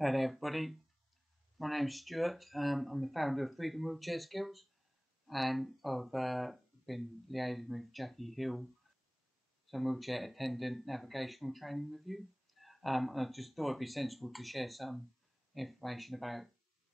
Hello everybody, my name's Stuart. Um, I'm the founder of Freedom Wheelchair Skills and I've uh, been liaising with Jackie Hill, some wheelchair attendant navigational training with you. Um, I just thought it'd be sensible to share some information about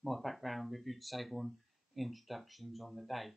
my background with you to save on introductions on the day.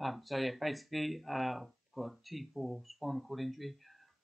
Um, so yeah, basically uh, I've got a T4 spinal cord injury,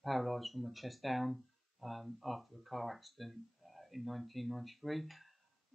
paralysed from the chest down um, after a car accident in 1993.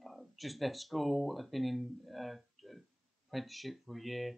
Uh, just left school. I'd been in uh, apprenticeship for a year,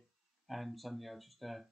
and suddenly I just uh,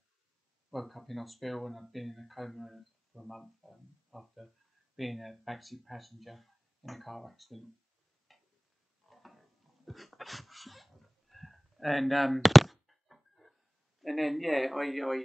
woke up in hospital and I've been in a coma for a month um, after being a backseat passenger in a car accident. And um, and then yeah, I I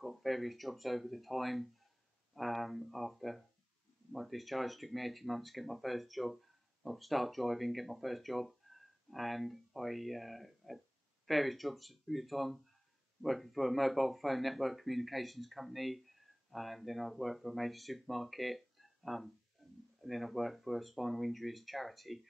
got various jobs over the time um, after my discharge. It took me 18 months to get my first job, or start driving, get my first job, and I uh, had various jobs through the time, working for a mobile phone network communications company, and then I worked for a major supermarket, um, and then I worked for a spinal injuries charity,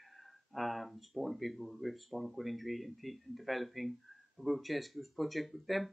um, supporting people with spinal cord injury and, and developing a wheelchair skills project with them.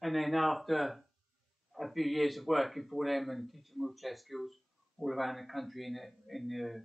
And then after a few years of working for them and teaching wheelchair skills all around the country in the, in the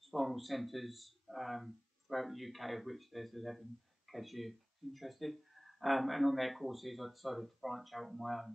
spinal centres um, throughout the UK, of which there's 11 in case you're interested. Um, and on their courses, I decided to branch out on my own.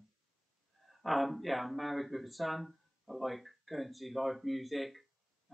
Um, yeah, I'm married with a son. I like going to see live music,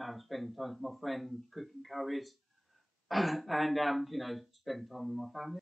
um, spending time with my friend, cooking curries, and um, you know, spending time with my family.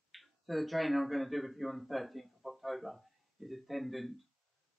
So the training I'm going to do with you on the 13th of October is attendant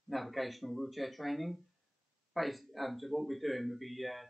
navigational wheelchair training. Based, um, so what we're doing would be uh,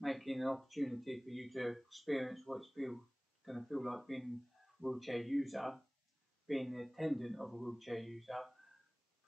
making an opportunity for you to experience what it's feel, going to feel like being a wheelchair user, being the attendant of a wheelchair user,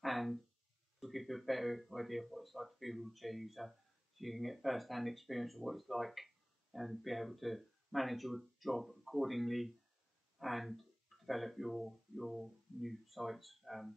and to give you a better idea of what it's like to be a wheelchair user, so you can get first-hand experience of what it's like, and be able to manage your job accordingly, and develop your your new sites um,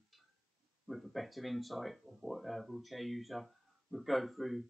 with a better insight of what a wheelchair user would go through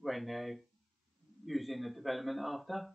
when they're using the development after.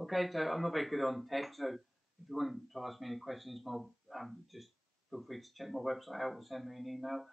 Okay, so I'm not very good on tech, so if you want to ask me any questions, more, um, just feel free to check my website out or send me an email.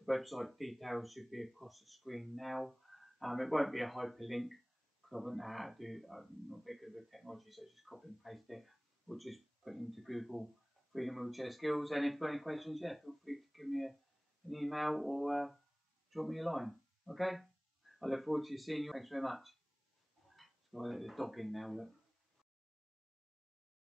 The website details should be across the screen now. Um, it won't be a hyperlink because I wouldn't know how to do. I'm not very good with technology, so just copy and paste it, or just put into Google Freedom Wheelchair Skills. And if you've got any questions, yeah, feel free to give me a, an email or uh, drop me a line. Okay? I look forward to seeing you. Thanks very much. The dog in now. Look.